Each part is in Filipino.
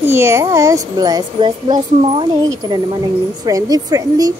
Yes, bless, bless, bless morning. Ito na naman ang new friendly, friendly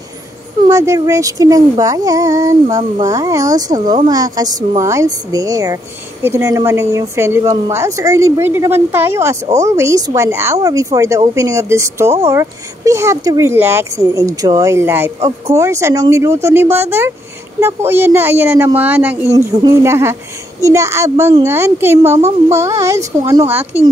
Mother Reshki ng Bayan. Ma'am Miles. Hello mga ka-smiles there. Ito na naman ang yung friendly Ma'am Miles. Early bird na naman tayo. As always, one hour before the opening of the store, we have to relax and enjoy life. Of course, anong niluto ni Mother? Naku, ayan na, ayan na naman ang inyong ina, inaabangan kay Mama Miles kung anong aking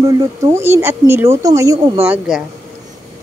lulutuin at niluto ngayong umaga.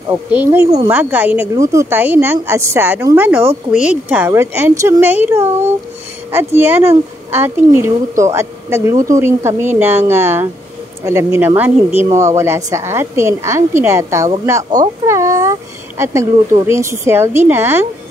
Okay, ngayong umaga ay nagluto tayo ng asadong manok with carrot and tomato. At yan ang ating niluto at nagluto rin kami ng, uh, alam niyo naman, hindi mawawala sa atin ang tinatawag na okra. At nagluto rin si Seldy ng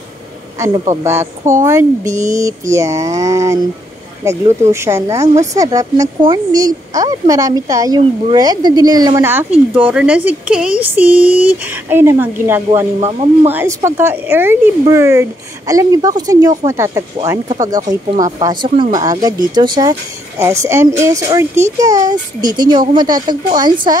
ano pa ba? Corn beef. Yan. Nagluto siya ng masarap na corn beef. At marami tayong bread na dinila naman na aking daughter na si Casey. Ayun naman ginagawa ni Mama Mas pagka early bird. Alam niyo ba kung saan niyo ako matatagpuan kapag ako'y pumapasok ng maaga dito sa SMS Ortigas? Dito niyo ako matatagpuan sa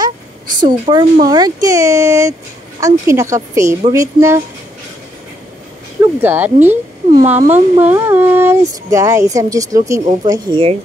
supermarket. Ang pinaka-favorite na lugar ni Mama Mars. Guys, I'm just looking over here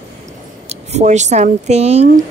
for something,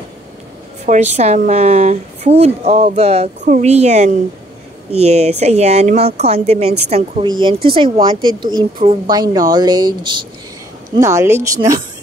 for some uh, food of uh, Korean. Yes, ayan, mga condiments ng Korean because I wanted to improve my knowledge. Knowledge, no?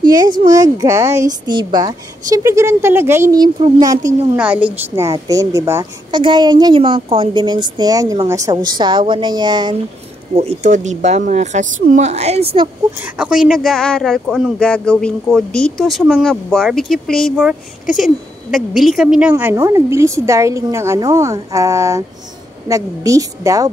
yes, mga guys, di ba? Siyempre, ganoon talaga, ini-improve natin yung knowledge natin, di ba? Kagaya niyan, yung mga condiments na yan, yung mga sausawa na yan, o ito, di ba mga kasmiles? Naku, ako yung nag-aaral ko anong gagawin ko dito sa mga barbecue flavor. Kasi nagbili kami ng ano, nagbili si Darling ng ano, ah, uh, nag-beef daw,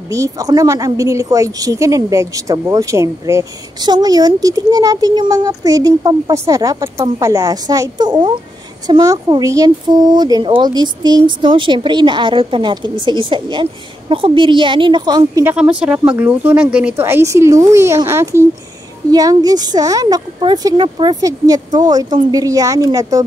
beef. Ako naman, ang binili ko ay chicken and vegetable, syempre. So, ngayon, titignan natin yung mga pwedeng pampasarap at pampalasa. Ito, oh, sa mga Korean food and all these things, no? Siyempre, inaaral pa natin isa-isa yan. Naku, biryani, naku, ang pinakamasarap magluto ng ganito ay si Louie, ang aking youngest son. Naku, perfect na perfect niya to. Itong biryani na to,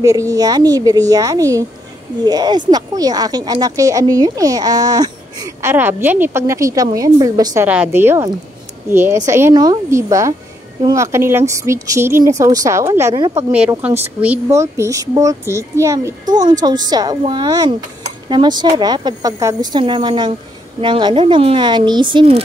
biryani, biryani. Yes, naku, yung aking anak eh, ano yun eh, ah, uh, Arabian eh. Pag nakita mo yan, balbasarado yun. Yes, ayan o, oh, diba? yung uh, kanilang sweet chili na sausawan, lalo na pag meron kang squid ball, fish ball, kikiam, ito ang sausawan na masarap at pagka gusto naman ng ng ano ng uh, nisin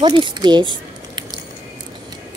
what is this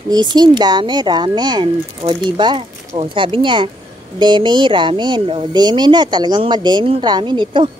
nisin dame ramen o di ba o sabi niya deme ramen o deme na talagang mademing ramen ito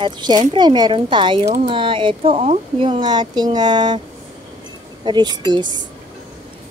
at syempre meron tayong uh, ito oh yung ating uh, what is this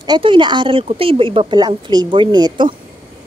eto, inaaral ko to. Iba-iba pala ang flavor nito.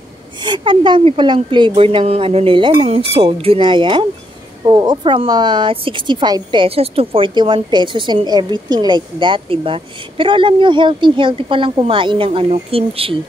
ang dami palang flavor ng ano nila, ng soju na yan. Oo, from uh, 65 pesos to 41 pesos and everything like that, diba? Pero alam nyo, healthy-healthy palang kumain ng ano, kimchi.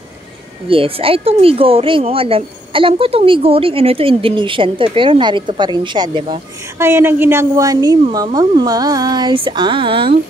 Yes. Ay, itong mi goreng, oh, alam, alam ko itong mi goreng, ano ito, Indonesian to, pero narito pa rin siya, diba? Ayan ang ginagawa ni Mama Mais, ang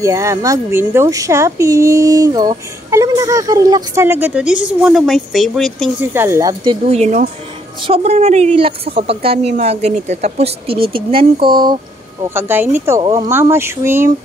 Yeah, mag-window shopping. Oh, alam mo, nakaka-relax talaga to. This is one of my favorite things that I love to do, you know. Sobrang nare-relax ako pag kami mga ganito. Tapos, tinitignan ko, o oh, kagaya nito, oh, Mama Shrimp,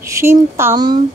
Shrimp Tom,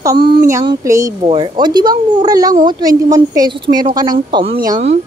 Tom Yang flavor. O, di ba mura lang, oh, 21 pesos, meron ka ng Tom Yang.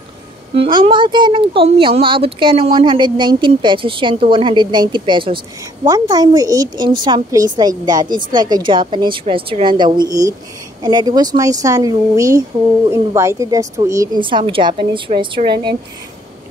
Mm, ang mahal kaya ng tom yum, maabot kaya ng 119 pesos yan to 190 pesos. One time we ate in some place like that. It's like a Japanese restaurant that we ate. And it was my son Louis who invited us to eat in some Japanese restaurant. And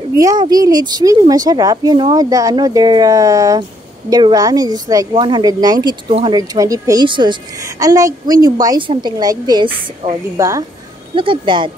yeah, really, it's really masarap. You know, the ano, their uh, their ramen is like 190 to 220 pesos. Unlike when you buy something like this, oh, di ba? Look at that.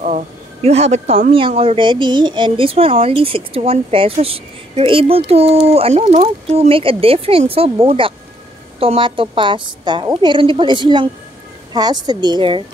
Oh, you have a tom yum already and this one only 61 pesos. You're able to ano no to make a difference. So bodak tomato pasta. Oh meron din pala silang pasta there.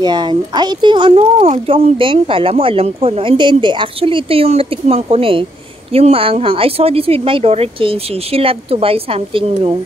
Yan. Ay ito yung ano jongdeng kala mo alam ko no? Hindi hindi. Actually ito yung natikman ko na eh yung maanghang I saw this with my daughter Casey she loved to buy something new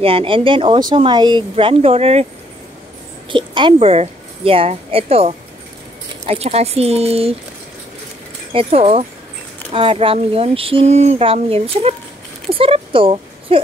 yan and then also my granddaughter Amber yeah ito at saka si, ito oh, uh, ramyun, shin ramyun. Masarap, masarap to. So,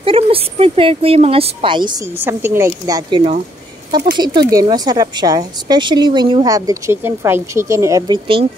pero mas prepare ko yung mga spicy, something like that, you know. Tapos ito din, masarap siya. Especially when you have the chicken, fried chicken and everything.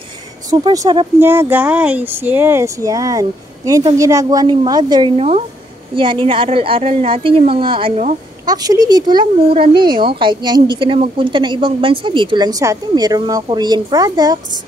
Super sarap niya, guys. Yes, yan. Ganitong ginagawa ni mother, no? Yan, inaaral-aral natin yung mga ano. Actually, dito lang mura na eh. Oh. Kahit nga hindi ka na magpunta ng ibang bansa, dito lang sa atin. Meron mga Korean products.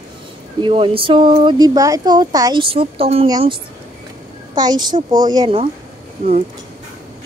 Yun. So, di ba ito, Thai soup, tong yang Thai soup, oh. Yan, oh. Hmm.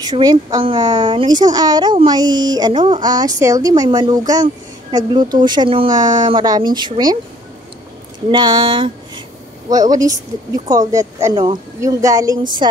Shrimp, ang, uh, nung isang araw, may, ano, uh, Seldy, may manugang. Nagluto siya nung uh, maraming shrimp na what, what is you call that ano yung galing sa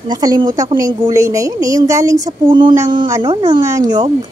nakalimutan ko na yung gulay na yun eh. Yung galing sa puno ng ano ng uh, nyog.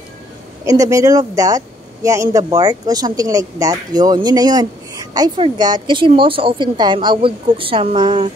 In the middle of that yeah in the bark or something like that yun yun na yun. I forgot kasi most often time I would cook some uh,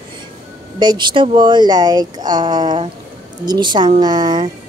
vegetable like uh, ginisang uh,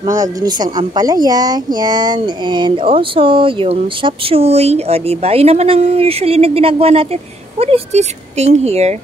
mga ginisang ampalaya, yan, and also yung sapsuy, o diba? Yun naman ang usually na ginagawa natin. What is this thing here?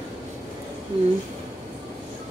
Hmm.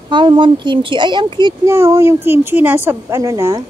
Halmon kimchi. Ay, ang cute niya, oh, yung kimchi nasa, ano na,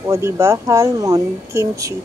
o diba? Halmon kimchi.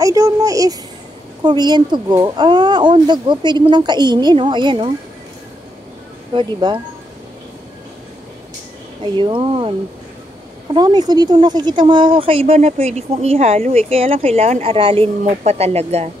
I don't know if Korean to go. Ah, on the go. Pwede mo nang kainin? Oh. Ayan, oh. O, diba? Ayun. Marami ko dito nakikita mga kakaiba na pwede kong ihalo eh. Kaya lang kailangan aralin mo pa talaga.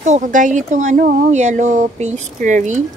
Ito, kagaya itong ano, yellow paste curry.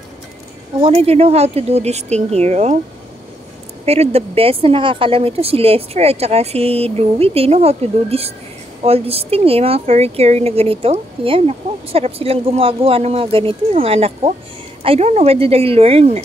I wanted to know how to do this thing here, oh. Pero the best na nakakalam ito si Lester at saka si Louie. They know how to do this, all this thing eh. Mga curry-curry na ganito. Yan, ako. Sarap silang gumagawa ng mga ganito, yung anak ko. I don't know whether they learn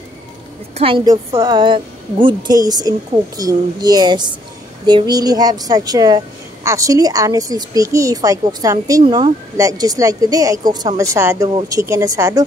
kind of uh, good taste in cooking. Yes, they really have such a... Actually, honestly speaking, if I cook something, no, like just like today, I cook some asado, chicken asado,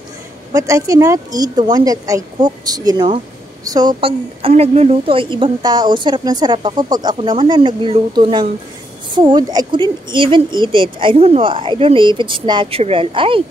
but I cannot eat the one that I cooked, you know. So, pag ang nagluluto ay ibang tao, sarap na sarap ako. Pag ako naman na nagluluto ng food, I couldn't even eat it. I don't know. I don't know if it's natural. Ay,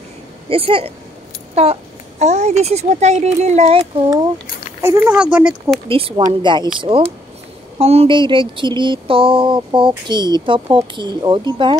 this, a, ta, ay, this is what I really like, oh. I don't know how gonna cook this one, guys. Oh. Hongdae red chili topoki. Topoki. Oh, di ba?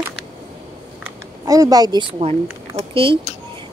I will buy this one. Okay?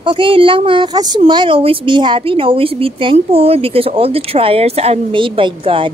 Okay lang mga ka-smile. Always be happy and always be thankful because all the trials are made by God.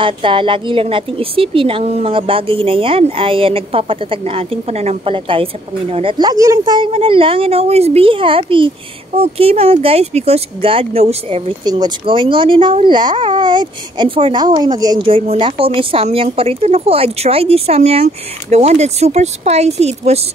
At uh, lagi lang nating isipin ang mga bagay na yan ay uh, nagpapatatag na ating pananampalataya sa Panginoon. At lagi lang tayong manalangin, always be happy. Okay mga guys, because God knows everything what's going on in our life. And for now, ay mag enjoy muna ako. May samyang pa rito. Naku, I tried this samyang. The one that's super spicy. It was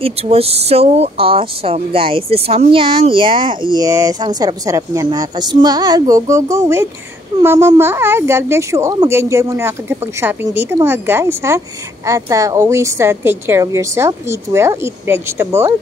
it was so awesome, guys. The samyang, yeah, yes. Ang sarap-sarap niyan, mga kasmal. Go, go, go with Mama Ma, God bless you all. Mag-enjoy muna ako sa pag-shopping dito mga guys ha. At uh, always uh, take care of yourself. Eat well, eat vegetable.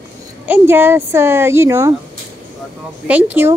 And just, uh, you know, thank you.